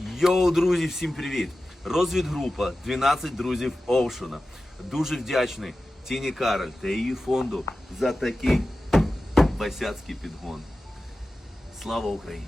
Йоу, друзі, всім привіт! Розвідгрупа 12 друзів Оушена. Дуже вдячний Тіні Кароль та її фонду за такий басяцький підгон. Слава Україні!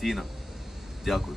Тіна, дякую.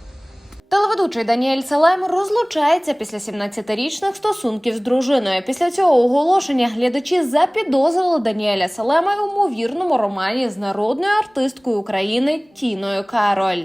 Телеведучий Даніель Салем розлучається після 17-річних стосунків з дружиною. Після цього оголошення глядачі запідозрили Даніеля Салема в ймовірному романі з народною артисткою України Тіною Кароль.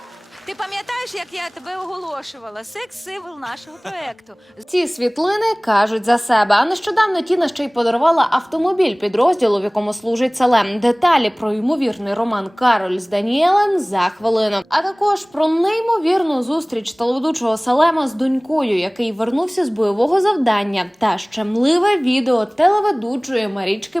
Ти пам'ятаєш, як я тебе оголошувала? Секс-символ нашого проекту. Ці світлини кажуть за себе. А нещодавно Тіна ще й подарувала автомобіль підрозділу, в якому служить Салем. Деталі про ймовірний роман Кароль з Даніелем за хвилину. А також про неймовірну зустріч телеведучого Салема з донькою, який вернувся з бойового завдання, та щемливе відео телеведучої Марічки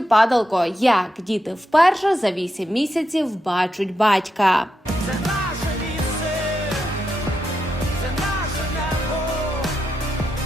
Падалко, як діти вперше за 8 місяців бачать батька.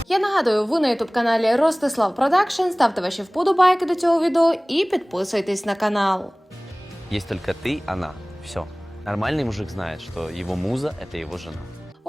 Я нагадую, ви на ютуб каналі Ростислав Продакшн. Ставте ваші вподобайки до цього відео і підписуйтесь на канал. Есть только ты, она. Все. Нормальный мужик знает, что его муза – это его жена.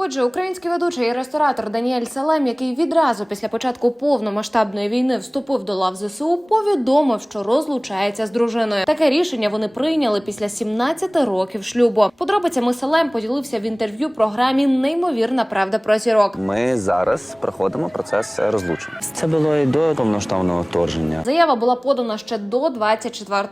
Отже, український ведучий і ресторатор Даніель Салем, який відразу після початку повномасштабної війни вступив до лав ЗСУ, повідомив, що розлучається з дружиною. Таке рішення вони прийняли після 17 років шлюбу. Подробицями Салем поділився в інтерв'ю програмі Неймовірна правда про зірок. Ми зараз проходимо процес розлучення. Це було і до повноштовного вторгнення. Заява була подана ще до 24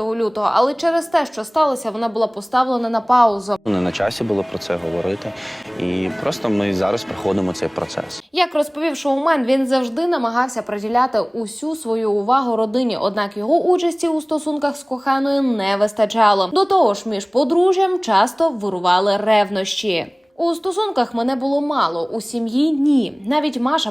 лютого, але через те, що сталося, вона була поставлена на паузу. Не на часі було про це говорити, і просто ми зараз проходимо цей процес. Як розповів шоумен, він завжди намагався приділяти усю свою увагу родині, однак його участі у стосунках з коханою не вистачало. До того ж, між подружжям часто вирували ревнощі. У стосунках мене було мало, у сім'ї ні. Навіть Маша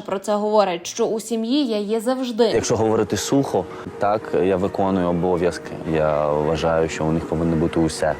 про це говорить, що у сім'ї я є завжди. Якщо говорити сухо, так я виконую обов'язки. Я вважаю, що у них повинно бути усе.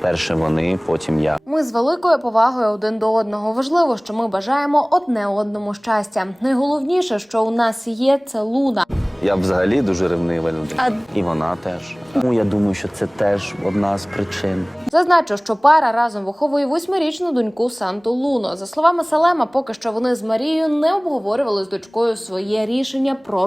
Перше вони, потім я. Ми з великою повагою один до одного. Важливо, що ми бажаємо одне одному щастя. Найголовніше, що у нас є, це луна. Я взагалі дуже ревнива людина. І вона теж. Тому я думаю, що це теж одна з причин. Зазначу, що пара разом виховує восьмирічну доньку Санту Луно. За словами Салема, поки що вони з Марією не обговорювали з дочкою своє рішення про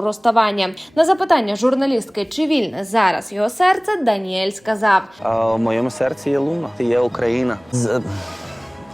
розставання. На запитання журналістки, чи вільне зараз його серце, Даніель сказав: А в моєму серці є луна, є Україна. З...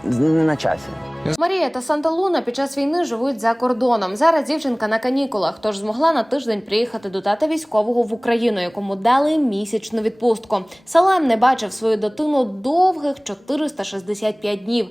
з- Не на часі. Марія та Санта Луна під час війни живуть за кордоном. Зараз дівчинка на канікулах, тож змогла на тиждень приїхати до тата військового в Україну, якому дали місячну відпустку. Салем не бачив свою дитину довгих 465 днів.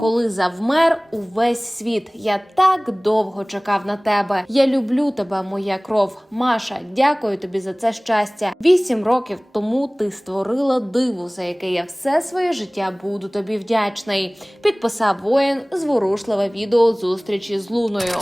Коли завмер увесь світ, я так довго чекав на тебе. Я люблю тебе, моя кров. Маша, дякую тобі за це щастя. Вісім років тому ти створила диву, за яке я все своє життя буду тобі вдячний. Підписав воїн зворушливе відео зустрічі з Луною.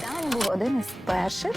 Дан був один із перших,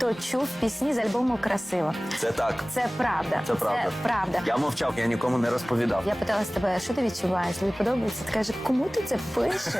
хто чув пісні з альбому Красиво. Це так. Це правда. Це правда. правда. Я мовчав, я нікому не розповідав. Я питала з тебе, що ти відчуваєш? Тобі подобається? Ти каже, кому ти це пишеш?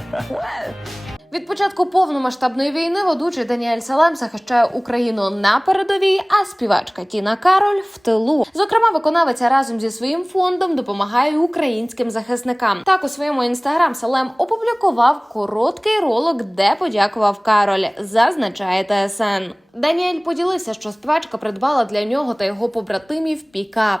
Від початку повномасштабної війни ведучий Даніель Салем захищає Україну на передовій, а співачка Тіна Кароль в тилу. Зокрема, виконавиця разом зі своїм фондом допомагає українським захисникам. Так у своєму інстаграм Салем опублікував короткий ролик, де подякував Кароль. Зазначає ТСН. Даніель поділився, що співачка придбала для нього та його побратимів пікап.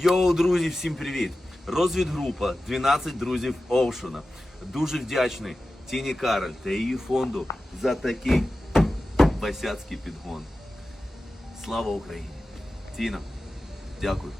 Йоу, друзі, всім привіт! Розвідгрупа 12 друзів Оушена. Дуже вдячний Тіні Кароль та її фонду за такий басяцький підгон. Слава Україні! Тіна, дякую.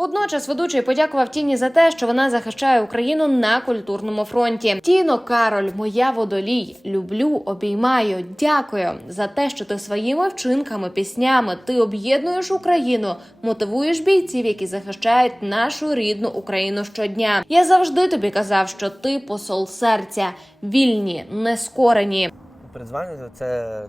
Водночас ведучий подякував Тіні за те, що вона захищає Україну на культурному фронті. Тіно Кароль, моя водолій, люблю, обіймаю, дякую за те, що ти своїми вчинками, піснями ти об'єднуєш Україну, мотивуєш бійців, які захищають нашу рідну Україну щодня. Я завжди тобі казав, що ти посол серця, вільні, нескорені. Придзвання це,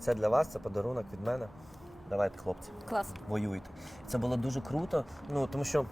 це для вас, це подарунок від мене. Е, Давайте, хлопці, Клас. воюйте. Це було дуже круто. Ну тому що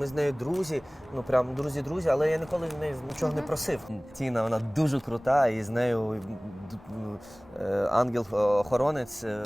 Ми з нею друзі, ну прям друзі-друзі, але я ніколи в неї нічого не просив. Тіна, вона дуже крута, і з нею е, ангел-охоронець. е,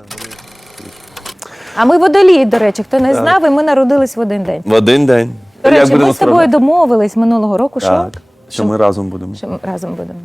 А ми водолії, до речі, хто не знав, і ми народились в один день. В один день. До речі, ми з тобою домовились минулого року, що, Так, що ми разом будемо. що ми разом будемо.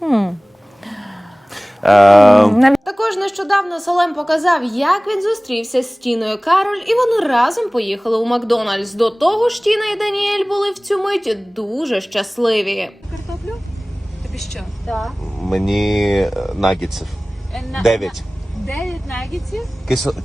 Хм. Е, Також нещодавно Салем показав, як він зустрівся з Тіною Кароль, і вони разом поїхали у Макдональдс. До того ж, Тіна і Даніель були в цю мить дуже щасливі. Картоплю? Тобі що? Мені нагітсів. Дев'ять. Дев'ять нагетсів,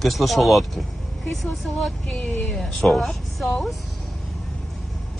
Кисло-солодкий. кисло-солодкий Соус. е, соус,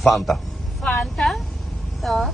Фанта. фанта. Так.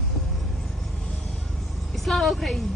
І слава Україні!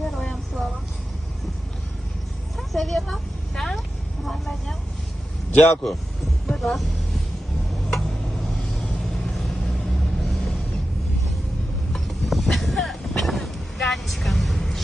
Героям слава. Все вірно? Так? Гарного дня. Дякую. Будь ласка. Ганечка,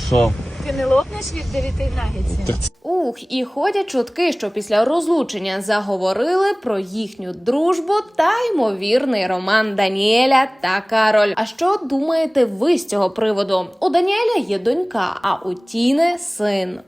Що? ти не лопнеш від дев'яти нагетсів? Ух, і ходять чутки, що після розлучення заговорили про їхню дружбу та ймовірний роман Даніеля та Кароль. А що думаєте ви з цього приводу? У Даніеля є донька, а у Тіни син.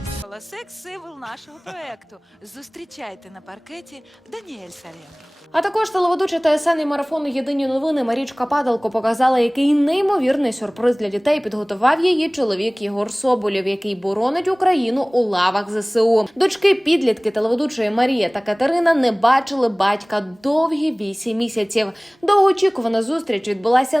Секс-символ нашого проекту. Зустрічайте на паркеті Даніель Салєм. А також телеведуча ТСН і марафону Єдині новини Марічка Падалко показала, який неймовірний сюрприз для дітей підготував її чоловік Єгор Соболєв, який боронить Україну у лавах ЗСУ. Дочки підлітки телеведучої Марія та Катерина не бачили батька довгі вісім місяців. Довгоочікувана зустріч відбулася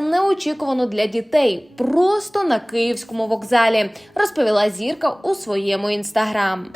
неочікувано для дітей, просто на київському вокзалі, розповіла зірка у своєму інстаграм.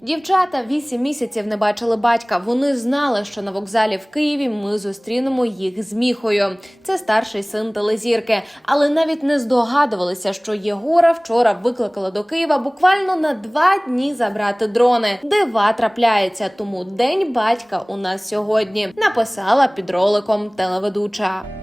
Дівчата вісім місяців не бачили батька. Вони знали, що на вокзалі в Києві ми зустрінемо їх з міхою. Це старший син телезірки, але навіть не здогадувалися, що Єгора вчора викликали до Києва буквально на два дні забрати дрони. Дива трапляється, тому день батька у нас сьогодні. Написала під роликом телеведуча.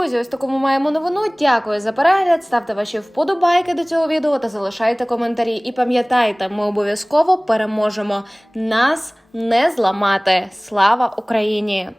Друзі, ось таку ми маємо новину. Дякую за перегляд. Ставте ваші вподобайки до цього відео та залишайте коментарі. І пам'ятайте, ми обов'язково переможемо. Нас не зламати. Слава Україні!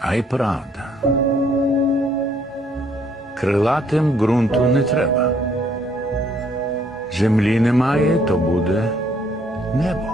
А й правда. Крилатим ґрунту не треба. Землі немає, то буде небо.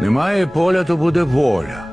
Немає поля, то буде воля.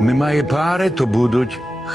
Немає пари, то будуть